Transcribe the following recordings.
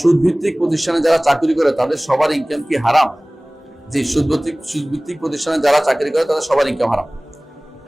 সুদভিত্তিক প্রতিষ্ঠানে যারা চাকরি করে, তাদের সবার ইনকাম কি হারাম? জি সুদভিত্তিক সুদভিত্তিক প্রতিষ্ঠানে যারা চাকরি করে, তাদের সবার ইনকাম হারাম।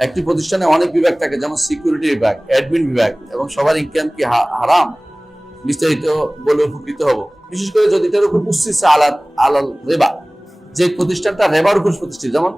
একটি প্রতিষ্ঠানে অনেক বিভাগ থাকে, যেমন সিকিউরিটি বিভাগ অ্যাডমিন বিভাগ, এবং সবার ইনকাম কি হারাম? বিস্তারিত বলে উপকৃত হব। বিশেষ করে যদি এটার উপর উচ্ছিচ্ছে আলাল আলাল রেবা, যে প্রতিষ্ঠানটা রেবার উপর প্রতিষ্ঠিত, যেমন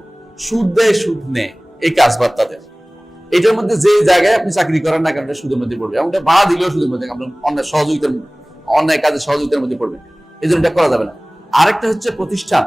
সুদ দেয়, সুদ নেয়, এই কাজবাদ তাদের। এটার মধ্যে যে জায়গায় আপনি চাকরি করেন না কেন সুদের মধ্যে পড়বে। এবং এটা দিলেও সুদের মধ্যে, আপনার অন্যায় সহযোগিতার অন্যায় কাজে সহযোগিতার মধ্যে পড়বে। এই জন্য এটা করা যাবে না। আরেকটা হচ্ছে প্রতিষ্ঠান।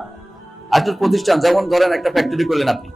একটা প্রতিষ্ঠান, যেমন ধরেন একটা ফ্যাক্টরি করলেন আপনি।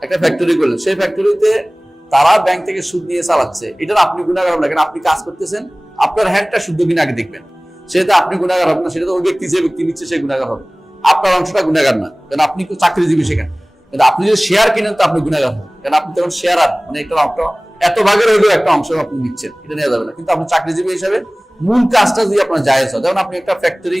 একটা ফ্যাক্টরি করলেন। সেই ফ্যাক্টরিতে তারা ব্যাংক থেকে সুদ নিয়ে চালাচ্ছে। এটার আপনি গুণাগার হবেন না। কারণ আপনি কাজ করতেছেন, আপনার হ্যান্ডটা শুদ্ধ কিনা আগে দেখবেন। সেটা আপনি গুণাগার হবেন না। সেটা তো ওই ব্যক্তি যে ব্যক্তি নিচ্ছে সে গুণাগার হবে। আপনার অংশটা গুণাগার না। কারণ আপনি তো চাকরিজীবী সেখানে। কিন্তু আপনি যদি শেয়ার কিনেন, তো আপনি গুণাগার হবেন কারণ আপনি তখন শেয়ার মানে একটা অংশ, এত ভাগের হলেও একটা অংশ আপনি নিচ্ছেন। এটা নেওয়া যাবে না। কিন্তু আপনি চাকরিজীবী হিসাবে মূল কাজটা যদি আপনার জায়েজ হয়, যেমন আপনি একটা ফ্যাক্টরি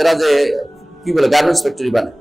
এরা যে, কি বলে গার্মেন্টস ফ্যাক্টরি বানায়।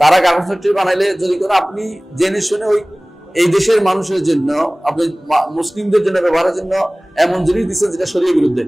তারা গার্মেন্টস ফ্যাক্টরি বানাইলে যদি কোনো আপনি জেনে শুনে ওই, এই দেশের মানুষের জন্য, আপনি মুসলিমদের জন্য ব্যবহারের জন্য এমন জিনিস দিচ্ছেন যেটা শরীরের বিরুদ্ধে।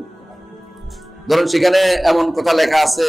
ধরেন সেখানে এমন কথা লেখা আছে,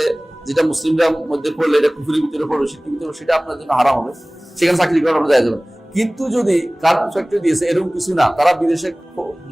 যেটা মুসলিমরা মধ্যে পড়লে এটা কুফুরির ভিতরে পড়বে শিক্ষির ভিতরে সেটা আপনার জন্য হারাম হবে। সেখানে চাকরি করানো যায় যাবে কিন্তু যদি কার্বন ফ্যাক্টরি দিয়েছে, এরকম কিছু না, তারা বিদেশে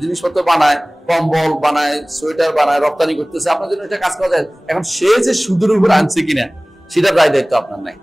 জিনিসপত্র বানায়, কম্বল বানায়, সোয়েটার বানায়, রপ্তানি করতেছে। আপনার জন্য এটা কাজ করা যায়। এখন সে যে সুদের উপর আনছে কিনা, সেটা দায় দায়িত্ব আপনার নাই।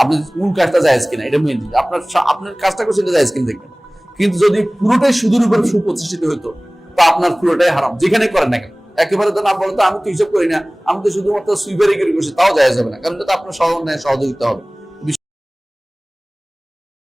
আপনি কোন কাজটা জায়েজ কিনা, এটা মেন আপনার আপনার কাজটা করছেন এটা জায়েজ কিনা দেখবেন। কিন্তু যদি পুরোটাই সুদের উপর সুপ্রতিষ্ঠিত হতো তো আপনার পুরোটাই হারাম। যেখানে করেন না কেন। একেবারে তো না বলতো আমি তো হিসাব করি না। আমি তো শুধুমাত্র সুইপারি করে করছি তাও জায়েজ হবে না। কারণ এটা তো আপনার সহ সহযোগিতা হবে।